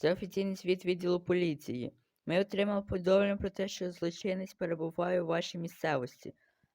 Це офіційний звіт відділу поліції. Ми отримали повідомлення про те, що злочинець перебуває у вашій місцевості.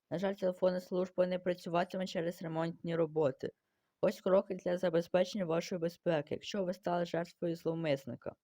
На жаль, телефонна служба не працюватиме через ремонтні роботи. Ось кроки для забезпечення вашої безпеки, якщо ви стали жертвою зловмисника.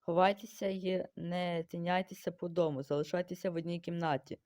Ховайтеся і не тиняйтеся по дому, залишайтеся в одній кімнаті.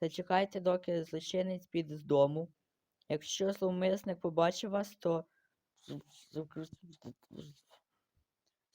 Зачекайте, доки злочинець піде з дому. Якщо зловмисник побачить вас, то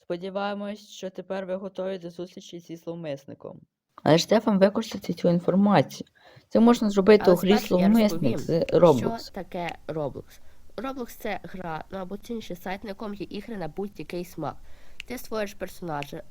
Сподіваємось, що тепер ви готові до зустрічі зі зловмисником. Але ж де використати цю інформацію? Це можна зробити у грі розповім, з Roblox. Що таке Roblox? Roblox це гра, ну або цінніший сайт, на якому є ігри на будь-який смак. Ти створюєш персонажа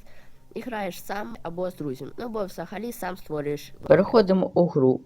і граєш сам або з друзями, ну або взагалі сам створюєш. Переходимо у гру.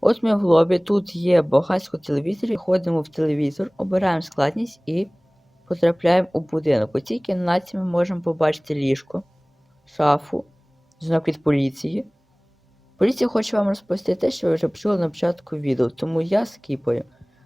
Ось ми в глобі, тут є багатько телевізорів, ходимо в телевізор, обираємо складність і потрапляємо у будинок. У цій кімнаті ми можемо побачити ліжко, шафу, дзвінок від поліції. Поліція хоче вам розповісти те, що ви вже почули на початку відео, тому я скіпаю.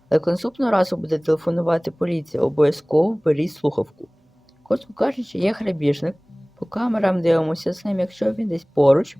Але коли наступного разу буде телефонувати поліція, обов'язково беріть слухавку. Коротко кажучи, є грабіжник, по камерам дивимося з ним, якщо він десь поруч.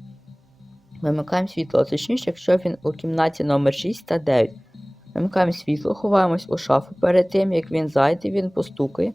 Вимикаємо світло, точніше, якщо він у кімнаті номер 6 та 9. Вимикаємо світло, ховаємось у шафу. Перед тим, як він зайде, він постукає,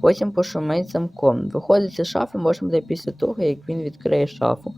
потім пошумить замком. Виходить з шафи можна буде після того, як він відкриє шафу,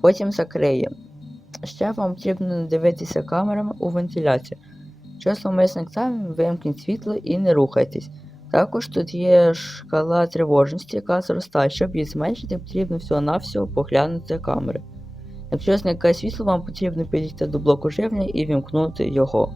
потім закриє. Ще вам потрібно дивитися камерами у вентиляцію. Якщо зловмисник там, вимкніть світло і не рухайтесь. Також тут є шкала тривожності, яка зростає. Щоб її зменшити, потрібно всього-навсього поглянути камери. Якщо зникає світло, вам потрібно підійти до блоку живлення і вімкнути його.